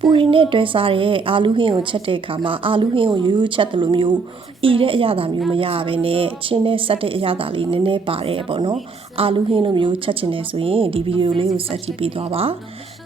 ပူရီနဲ့တွဲစားတဲ့အာလူးဟင်းကိုချက်တဲ့အခါမှာအာလူးဟင်းကိုရိုးရိုးချက်တယ်လို့မျိုးဤတဲ့အရသာမျိုးမရဘဲနဲ့ချင်းနဲ့ဆက်တဲ့အရသာလေးနည်းနည်းပါတယ်ပေါ့နော်အာလူးဟင်းလိုမျိုးချက်ချင်တယ်ဆိုရင်ဒီဗီဒီယိုလေးကိုဆက်ကြည့်ပေးသွားပါ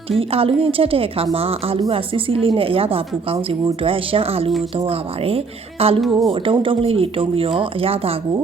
ဒီအာလူးဟင်းချက်တဲ့အခါမှာအာလူးကစီးစီးလေးနဲ့အရသာပူကောင်းစေဖို့အတွက်ရှမ်းအာလူးကိုသုံးရပါတယ်အာလူးကိုအတုံးတုံးလေးတွေတုံးပြီးတော့အရသာကို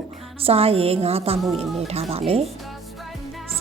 စားရဲငါးသားမှုရင်နေထားပါမယ်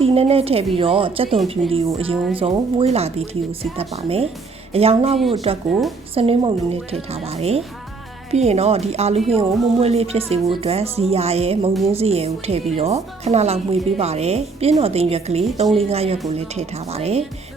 စီနဲ့နဲ့ထည့်ပြီးတော့ကြက်သွန်ဖြူလေးကိုအရင်ဆုံးမွေးလာသည့်ထီကိုစီတက်ပါမယ်။အယောင်လှဖို့အတွက်ကိုစနွေးမုံလေးနဲ့ထည့်ထားပါတယ်။ပြီးရင်တော့ဒီအာလူးဟင်းကိုမွမွေးလေးဖြစ်စေဖို့အတွက်ဇီယာရဲ့မုံရင်းစီရဲ့ကိုထည့်ပြီးတော့ခဏလောက်မှွေပေးပါတယ်။ပြင်းတော်သိမ်းရွက်ကလေး3-5ရွက်ကိုလည်းထည့်ထားပါတယ်။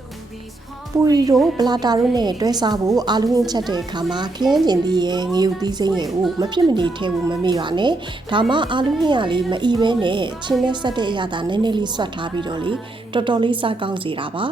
ပူရီတို့ပလာတာတို့နဲ့တွဲစားဖို့အာလူးရင်းချက်တဲ့အခါမှာခရမ်းကျင်သီးရဲ့ငေယူသီးစိမ့်ရဲ့ကိုမဖြစ်မနေထည့်ဖို့မမေ့ပါနဲ့ဒါမှအာလူးရင်းကလေးမအီပဲနဲ့ချင်းနဲ့ဆက်တဲ့အရာသာနည်းနည်းလေးဆွတ်ထားပြီးတော့လေတော်တော်လေးစားကောင်းစေတာပါ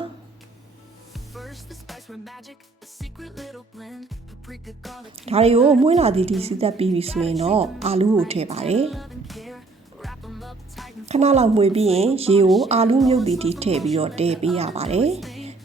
First, the spice were magic, a secret little blend. Paprika, garlic, ဒါတွေကိုမွှေးလာသည့်ဒီစီသက်ပြီးပြီဆိုရင်တော့အာလူးကိုထည့်ပါတယ် and pear. Wrap them up tight and ခဏလောက်မှွေပြီးရင်ရေကိုအာလူးမြုပ်သည့်ဒီထည့်ပြီးတော့တည်ပေးရပါတယ်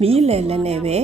မီးလယ်လက်နဲ့ပဲ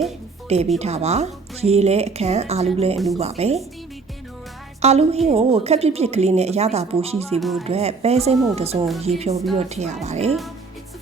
တည်ပေးထားပါရေလည်းအခန်းအာလူးလည်းအလူးပါပဲ steamy in a rise. အာလူးဟင်းကိုခက်ပြစ်ပြစ်ကလေးနဲ့အရသာပိုရှိစေဖို့အတွက်ပဲစိမ့်မှုတစ်စုံရေဖြော်ပြီးတော့ထည့်ရပါတယ်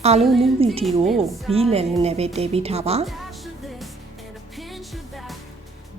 အာလူးနူးသည့်ဒီကိုမီးလယ်လက်နဲ့ပဲတည်ပေးထားပါ Dash of this and a pinch of that.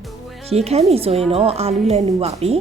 But when ရေခမ်းပြီဆိုရင်တော့အာလူးလည်းနူးပါပြီ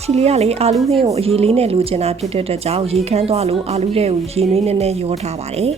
ချီလေးကလေအာလူးဟင်းကိုအရေလေးနဲ့လိုချင်တာဖြစ်တဲ့အတွက်ကြောင့်ရေခမ်းသွားလို့အာလူးတဲ့ကိုရေနွေးနည်းနည်းရောထားပါတယ်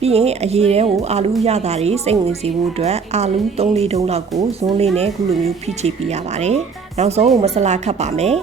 ပြီးရင်အရေထဲကိုအာလူးရတာတွေစိတ်ဝင်စေဖို့အတွက်အာလူး3လေးတုံးလောက်ကိုဇွန်းလေးနဲ့ခုလိုမျိုးဖိချေပေးရပါတယ်နောက်ဆုံးမဆလာခတ်ပါမယ်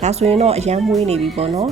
ဒါဆိုရင်တော့အရန်မွေးနေပြီပေါ့နော်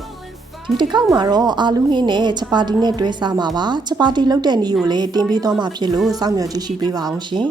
ဒီတစ်ခေါက်မှာတော့အာလူးဟင်းနဲ့ချပါတီနဲ့တွဲစားမှာပါချပါတီလုပ်တဲ့နည်းကိုလည်းတင်ပေးသွားမှာဖြစ်လို့စောင့်မျှော်ကြည့်ရှုပေးပါအောင်ရှင်